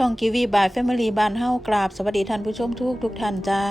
ช่องกีวีบายแฟมิลี่บ้านเฮากราบ สวัสดีท่านผู้ชมทุกทุกท่านจ้า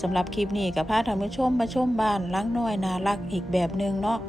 สำหรับคลิปนี้กับพาท่านผู้ชมมาชมบ้านหลังน้อยนารักอีกแบบหนึ่งเนาะ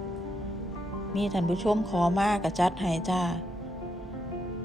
มีท่านผู้ชมขอมากกับจัดให้จ้า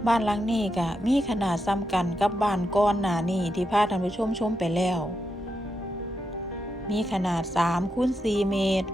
บ้านหลังนี้กะมีขนาดซ้ำกันกับบ้านก้อนหนานี่ที่พาท่านผู้ชมชมไปแล้ว มีขนาด3คูณ4เมตร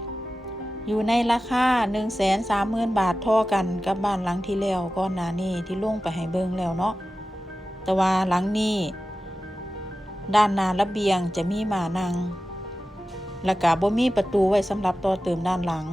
อยู่ในราคา1 3 0 0 0 0 บาทท่อกันกับบ้านหลังที่แล้วก้อนหนานี่ที่ลงไปให้เบิ่งแล้วเนาะ แต่ว่าหลังนี้ ด้านหน้าระเบียงจะมีหมานั่งและกะบ่มีประตูไว้สำหรับต่อเติมด้านหลัง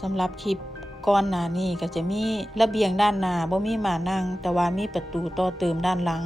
สำหรับคลิปก่อนหน้านี้ก็จะมีระเบียงด้านหน้าบ่มีหมานั่ง แต่ว่ามีประตูต่อเติมด้านหลัง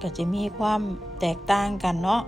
ก็จะมีความแตกต่างกันเนาะ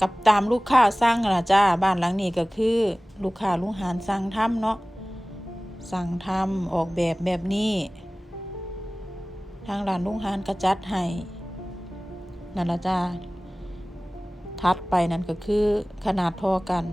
กับตามลูกค้าสร้างละจ้าบ้านหลังนี้ก็คือ ลูกค้าลุงหารสั่งทำเนาะสั่งทำออกแบบแบบนี้ ทางร้านลุงหานกระจัดให้นั่นละจ้าทัดไปนั่นก็คือขนาดเทอกัน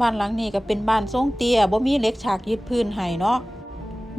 บ้านหลังนี้ก็เป็นบ้านทรงเตี้ยบ่มีเล็กฉากยึดพื้นให้เนาะ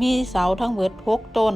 มีเสาทั้งเบิดหกต้น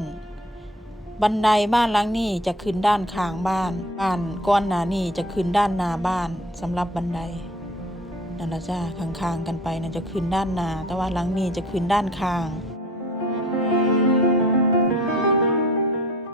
บันไดบ้านหลังนี้จะขึ้นด้านข้างบ้าน บ้านก้อนหนานี่จะขึ้นด้านหน้าบ้านสำหรับบันไดนั่นละจ้าข้างๆกันไปนั่นจะขึ้นด้านหน้าแต่ว่าหลังนี้จะขึ้นด้านข้าง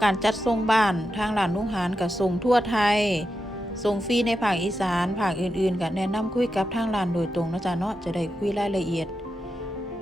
การจัดทรงบ้านทางหลานลุงหานกับทรงทั่วไทยทรงฟรีในภาคอีสานภาคอื่นๆกับแนะนำคุยกับทางร้านโดยตรงนะจ๊ะเนาะจะได้คุยรายละเอียด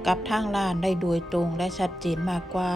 กับทางร้านได้โดยตรงและชัดเจนมากกว่า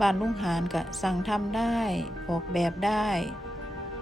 บ้านลุงหานกับสั่งทำได้ออกแบบได้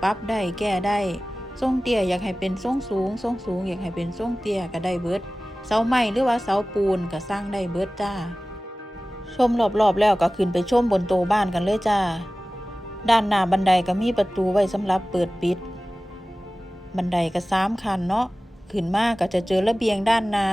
ปรับได้แก้ได้ทรงเตี้ยอยากให้เป็นทรงสูงทรงสูงอยากให้เป็นทรงเตี้ยก็ได้เบิดเสาไม้หรือว่าเสาปูนก็สร้างได้เบิดจ้า ชมรอบๆแล้วก็ขึ้นไปชมบนโตบ้านกันเลยจ้า ด้านหน้าบันไดก็มีประตูไว้สำหรับเปิดปิด บันไดก็สามคันเนาะ ขึ้นมากก็จะเจอระเบียงด้านหน้า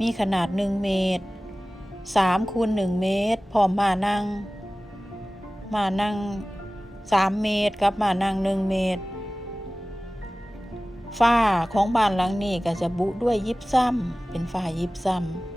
มีขนาดหนึ่งเมตรสามคูณหนึ่งเมตร พร้อมมานั่ง มานั่งสามเมตรกับมานั่งหนึ่งเมตร ฝ้าของบ้านหลังนี้ก็จะบุด้วยยิบซ้ำเป็นฝ้ายิบซ้ำ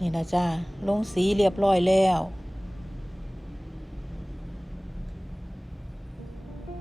นี่นะจ้าลงสีเรียบร้อยแล้ว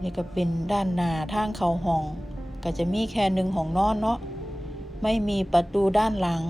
นี่ก็เป็นด้านหน้าทางเขาห้อง ก็จะมีแค่หนึ่งห้องนอนเนาะไม่มีประตูด้านหลัง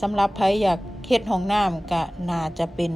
สำหรับใครอยากเฮ็ดห้องน้ำก็น่าจะเป็น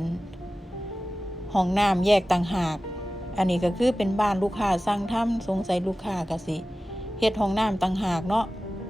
ห้องน้ำแยกต่างหาก อันนี้ก็คือเป็นบ้านลูกค้าสั่งทำสงสัยลูกค้าก็สิเฮ็ดห้องน้ำต่างหากเนาะ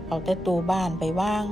เอาแต่ตัวบ้านไปว่าง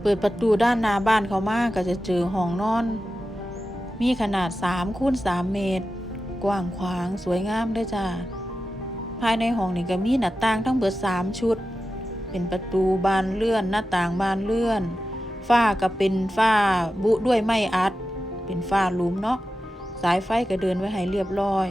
เปิดประตูด้านหน้าบ้านเขามากก็จะเจอห้องนอน มีขนาด3คูณ3เมตร กว้างขวางสวยงามด้วยจ้าภายในห้องนี่ก็มีหน้าต่างทั้งเบิด3ชุด เป็นประตูบานเลื่อนหน้าต่างบานเลื่อน ฝ้าก็เป็นฝ้าบุด้วยไม้อัด เป็นฝ้าหลุมเนาะ สายไฟก็เดินไว้ให้เรียบร้อย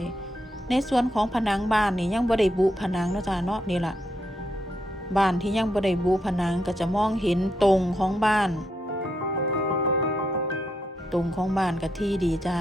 ในส่วนของผนังบ้านนี่ยังบ่ได้บุผนังเนาะจ้าเนาะนี่ล่ะ บ้านที่ยังบ่ได้บูผนังก็จะมองเห็นตรงของบ้าน ตรงของบ้านก็ที่ดีจ้า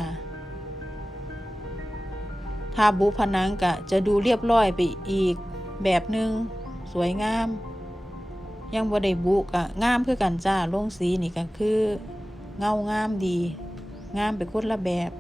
ถ้าบูผนังก็จะดูเรียบร้อยไปอีกแบบหนึงสวยงาม ยังบ่ได้บุก็งามคือกันจ้าลงสีนี่ก็คือ เงางามดี งามไปคนละแบบ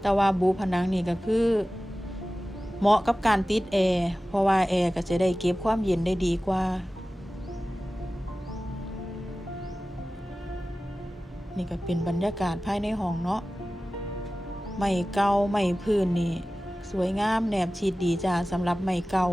แต่ว่าบูผนังนี่ก็คือ เหมาะกับการติดแอร์เพราะว่าแอร์ก็จะได้เก็บความเย็นได้ดีกว่า นี่ก็เป็นบรรยากาศภายในห้องเนาะไม้เก่าไม้พื้นนี่ สวยงามแนบชิดดีจ้าสำหรับไม้เก่า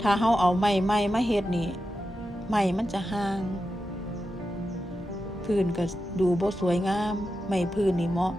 ถ้าเฮาเอาไม้ใหม่มาเฮ็ดนี่ไม้มันจะห่างพื้นก็ดูบ่สวยงาม ไม้พื้นนี่เหมาะ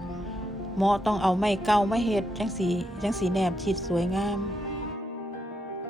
หมาะต้องเอาไม้เก่ามาเฮ็ดจังสีจังสีแนบชิดสวยงาม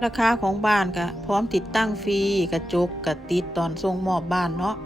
ราคาของบ้านก็พร้อมติดตั้งฟรีกระจกกระติดตอนส่งมอบบ้านเนาะ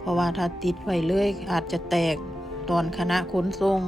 เพราะว่าถ้าติดไว้เลยอาจจะแตกตอนคณะขนส่ง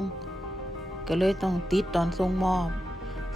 ก็เลยต้องติดตอนส่งมอบ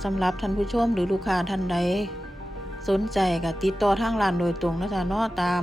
สำหรับท่านผู้ชมหรือลูกค้าท่านใดสนใจก็ติดต่อทางร้านโดยตรงนะจ๊ะเนาะตาม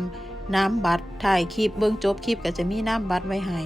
น้ำบัตรถ่ายคลิปเบื้องจบคลิปก็จะมีน้ำบัตรไว้ให้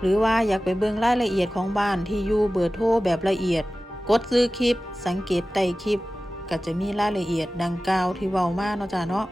หรือว่าอยากไปเบิ่งรายละเอียดของบ้านที่อยู่เบอร์โทรแบบละเอียด กดซื้อคลิป สังเกตใต้คลิป ก็จะมีรายละเอียดดังกล่าวที่เว้ามาเนาะจ้าเนาะ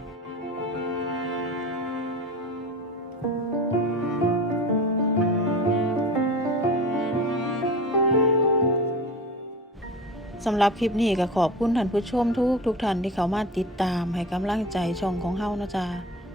สำหรับคลิปนี้ก็ขอบคุณท่านผู้ชมทุกทุกท่านที่เขามาติดตาม ให้กำลังใจช่องของเฮานะจ๊ะ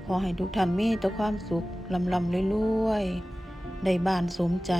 ขอให้ทุกท่านมีแต่ความสุขลำลำเรื่อยๆ ได้บานสมใจ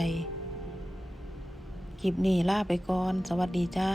คลิปนี้ลาไปก่อน สวัสดีจ้า